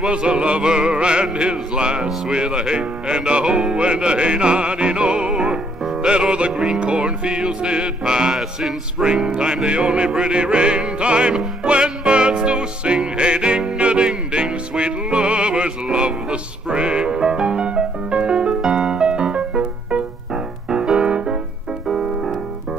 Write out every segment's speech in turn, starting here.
Was a lover and his lass with a hey and a ho and a hey nanny no. That o'er the green cornfields did pass in springtime, the only pretty rain time when birds do sing, hey ding a ding ding, sweet lovers love the spring.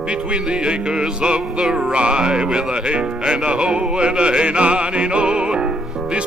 between the acres of the rye with a hey and a ho and a hey nanny no.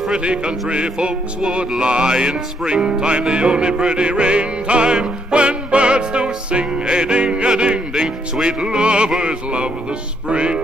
Pretty country folks would lie in springtime, the only pretty rain time when birds do sing, hey ding a ding ding. Sweet lovers love the spring.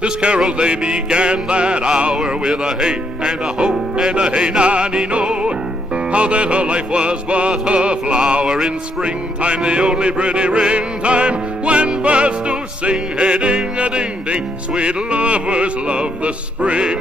This carol they began that hour with a hey and a ho and a hey nanny no. How that her life was but a flower in springtime, the only pretty ring time when birds do sing, hey ding a ding ding, sweet lovers love the spring.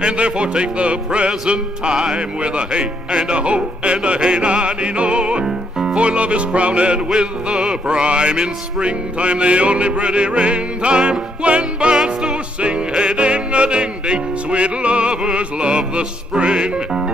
And therefore take the present time with a hey and a ho and a hey nanny no. For love is crowned with the prime in springtime, the only pretty ring time when birds do sing, hey ding a ding ding, sweet lovers love the spring.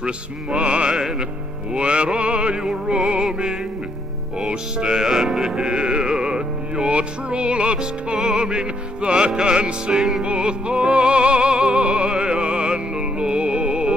Mistress mine, where are you roaming? Oh, stand here, your true love's coming, that can sing both high and low.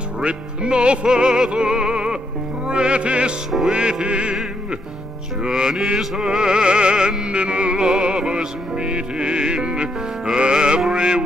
Trip no further, pretty sweeting, journeys end in lovers' meeting, every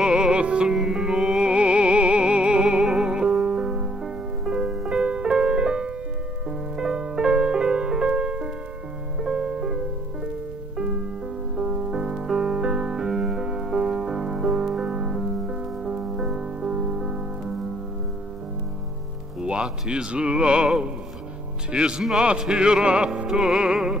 What is love? Tis not hereafter.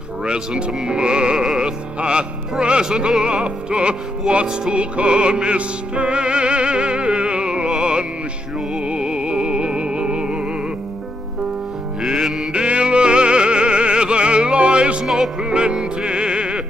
Present mirth hath present laughter. What's to come is still unsure. In delay there lies no plenty.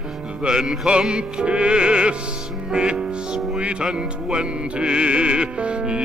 Then come kiss me, sweet and twenty.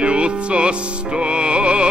Youth's a stuff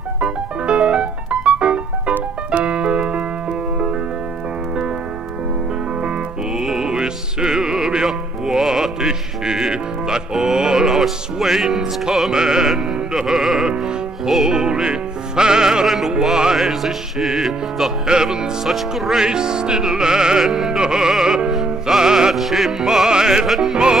Is she that all our swains commend her? Holy, fair, and wise is she, the heavens such grace did lend her, that she might admired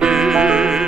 be.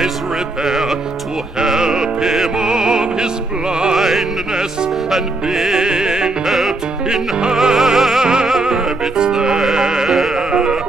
Eyes repair to help him of his blindness, and being helped inhabits there.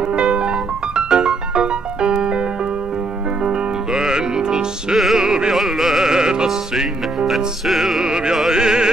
Then to Sylvia let us sing that Sylvia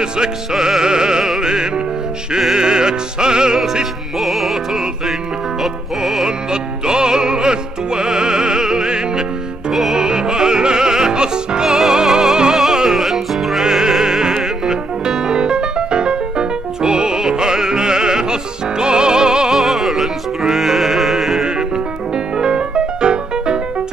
is excelling. She excels each mortal thing upon the dull earth dwelling.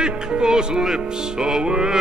Take those lips away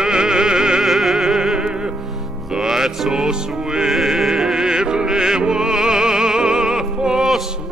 That so sweetly were forsworn.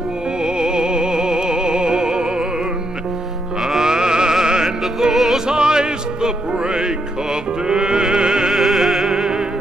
And those eyes the break of day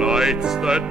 Lights that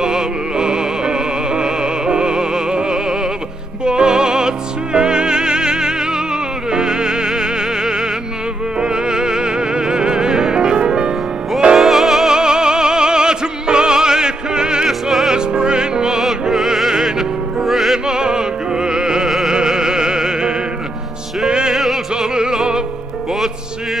Let's see.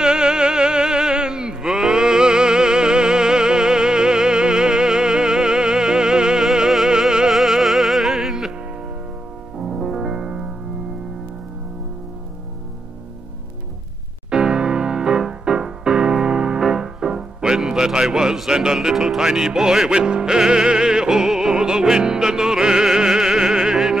When that I was and a little tiny boy with hey-ho, the wind and the rain.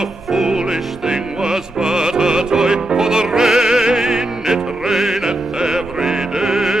A foolish thing was but a toy, for the rain, it raineth every day.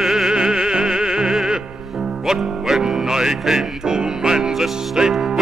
But when I came to man's estate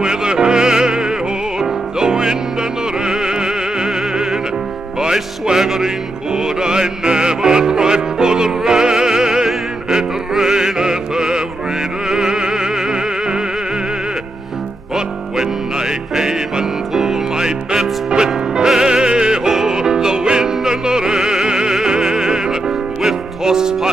with hey-ho, the wind and the rain, by swaggering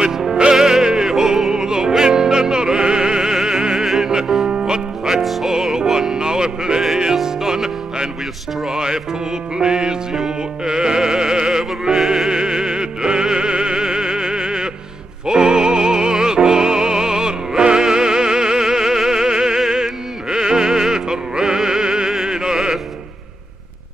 with hey-ho, the wind and the rain. But that's all one, our play is done, and we'll strive to please